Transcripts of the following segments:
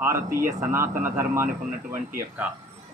భారతీయ సనాతన ధర్మానికి ఉన్నటువంటి యొక్క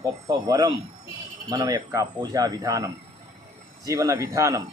గొప్ప వరం మన యొక్క పూజా విధానం జీవన విధానం.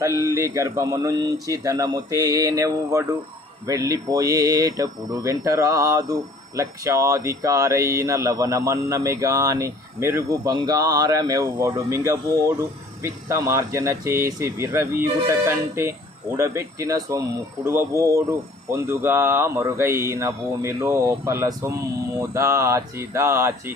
తల్లి గర్భము నుంచి ధనము తేనెవ్వడు వెళ్ళిపోయేటప్పుడు వెంటరాదు. లక్షాధికారైన లవణమన్నమే గాని మెరుగు బంగారమెవ్వడు మింగబోడు. విత్తమార్జన చేసి విర్రవీగుట కంటే కూడబెట్టిన సొమ్ము కుడువబోడు. పొందుగా మరుగైన భూమి లోపల సొమ్ము దాచి దాచి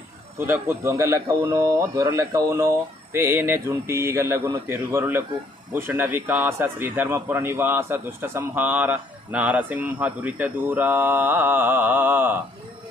తుదకు దొంగలకవునో దొరలకవునో తేనె జుంటీగలగును తెరుగరులకు. భూషణ వికాస శ్రీధర్మపుర నివాస దుష్ట సంహార నారసింహ దురిత దూరా.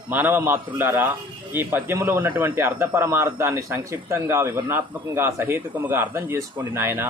మానవ మాతృలారా ఈ పద్యములో ఉన్నటువంటి అర్ధపరమార్థాన్ని సంక్షిప్తంగా వివరణాత్మకంగా సహేతుకముగా అర్థం చేసుకోండి నాయన.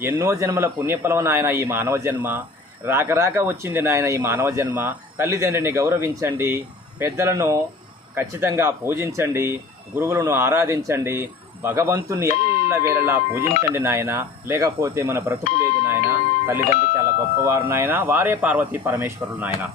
ఎన్నో జన్మల పుణ్యఫలం నాయన ఈ మానవ జన్మ. రాక రాక వచ్చింది నాయన ఈ మానవ జన్మ. తల్లిదండ్రిని గౌరవించండి. పెద్దలను ఖచ్చితంగా పూజించండి. గురువులను ఆరాధించండి. భగవంతుని ఎల్ల వేళలా పూజించండి నాయన. లేకపోతే మన బ్రతుకు లేదు నాయన. తల్లిదండ్రి చాలా గొప్పవారు నాయన. వారే పార్వతీ పరమేశ్వరులు నాయన.